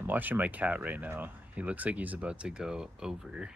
I'm watching my cat right now. He looks like he's about to go over.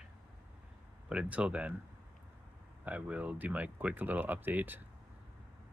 But until then, I will do my quick little update.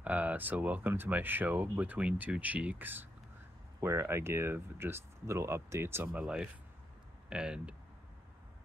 Uh, so, welcome to my show, Between Two Cheeks, where I give just little updates on my life. And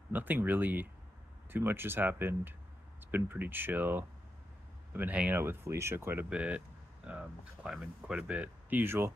nothing really too much has happened. It's been pretty chill. I've been hanging out with Felicia quite a bit, um, climbing quite a bit, the usual.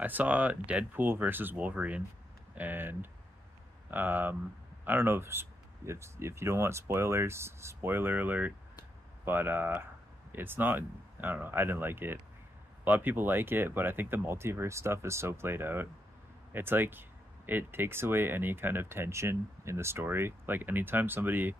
I saw Deadpool versus Wolverine, and um, I don't know if, if if you don't want spoilers, spoiler alert, but uh, it's not. I don't know. I didn't like it. A lot of people like it, but I think the multiverse stuff is so played out. It's like it takes away any kind of tension in the story. Like anytime somebody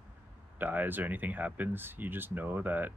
dies or anything happens, you just know that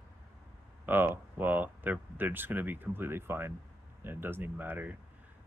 oh well they're they're just gonna be completely fine and it doesn't even matter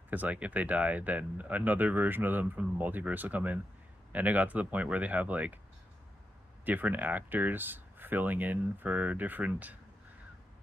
because like if they die then another version of them from the multiverse will come in. And it got to the point where they have like different actors filling in for different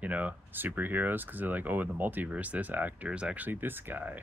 you know superheroes because they're like oh in the multiverse this actor is actually this guy.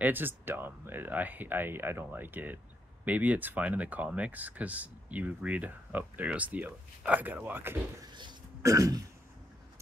It's just dumb. It, I, I i don't like it. Maybe it's fine in the comics because you read oh there goes theo i gotta walk.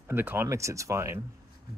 In the comics it's fine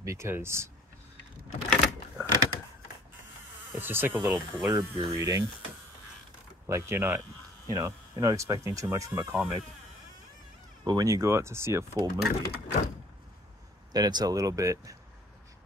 because it's just like a little blurb you're reading. Like you're not, you know, you're not expecting too much from a comic. But when you go out to see a full movie, then it's a little bit,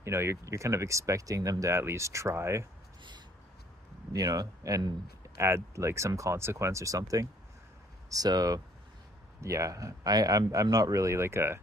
you know, you're you're kind of expecting them to at least try, you know, and add like some consequence or something. So, yeah, I I'm I'm not really like a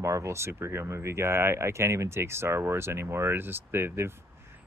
Marvel superhero movie guy. I, I can't even take Star Wars anymore. It's just they, they've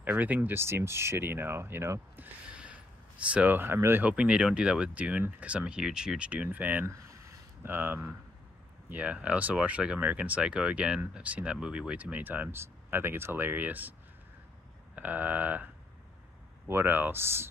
everything just seems shitty now, you know. So I'm really hoping they don't do that with Dune because I'm a huge, huge Dune fan. Um, yeah, I also watched like American Psycho again. I've seen that movie way too many times. I think it's hilarious. Uh, what else?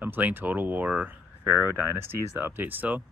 I'm playing Total War Pharaoh Dynasties, the update still.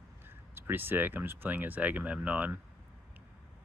It's pretty sick. I'm just playing as Agamemnon,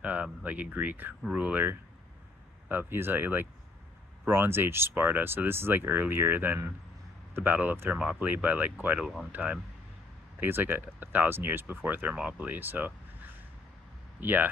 um, like a Greek ruler. Of he's like, like Bronze Age Sparta, so this is like earlier than the Battle of Thermopylae by like quite a long time. I think it's like a, a thousand years before Thermopylae. So yeah,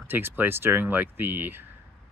it takes place during like the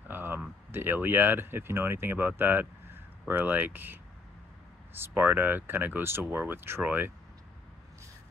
um, the Iliad, if you know anything about that, where like Sparta kind of goes to war with Troy,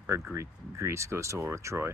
or Greek, Greece goes to war with Troy.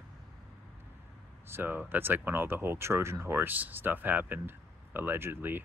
So that's like when all the whole Trojan horse stuff happened, allegedly.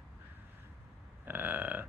Uh,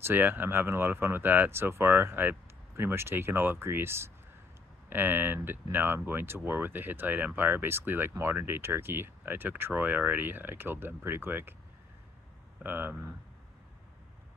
so yeah, I'm having a lot of fun with that so far. I've pretty much taken all of Greece, and now I'm going to war with the Hittite Empire, basically like modern day Turkey. I took Troy already. I killed them pretty quick. Um,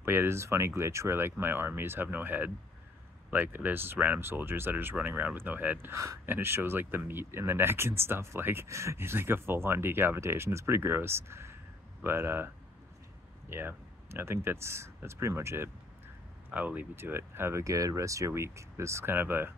but yeah, this is funny glitch where like my armies have no head. Like there's just random soldiers that are just running around with no head, and it shows like the meat in the neck and stuff, like in like a full-on decapitation. It's pretty gross, but uh, yeah, I think that's that's pretty much it. I will leave you to it. Have a good rest of your week. This is kind of a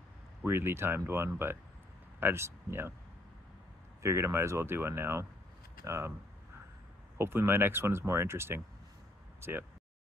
weirdly timed one, but I just you know figured I might as well do one now. Um, hopefully, my next one is more interesting. See ya.